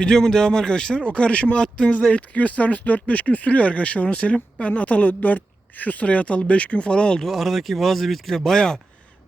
Videomun devamı arkadaşlar. O karışımı attığınızda etki göstermesi 4-5 gün sürüyor arkadaşlar onu Selim. Ben atalı 4 şu sıraya atalı 5 gün falan oldu. Aradaki bazı bitkiler baya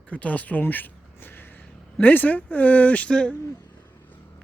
kötü hasta olmuştu. Neyse eee, işte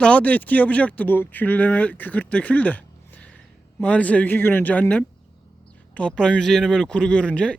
daha da etki yapacaktı bu külleme kükürtte kül de. Maalesef iki gün önce annem toprağın yüzeyini böyle kuru görünce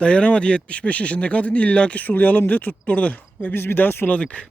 dayanamadı 75 yaşında kadın illaki sulayalım diye tutturdu. Ve biz bir daha suladık.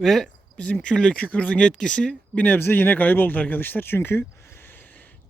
Ve bizim külle kükürdün etkisi bir nebze yine kayboldu arkadaşlar. Çünkü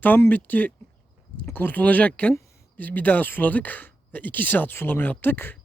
tam bitki kurtulacakken biz bir daha suladık. Ve 2 saat sulama yaptık.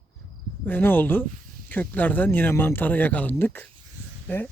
Ve ne oldu? Köklerden yine mantara yakalandık. Ve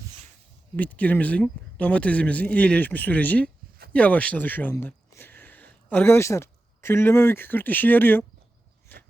bitkimizin, domatesimizin iyileşme süreci yavaşladı şu anda. Arkadaşlar külleme ve kükürt işe yarıyor.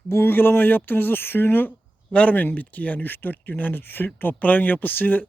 Bu uygulamayı yaptığınızda suyunu vermeyin bitki yani 3-4 gün hani toprağın yapısı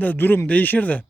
da durum değişir de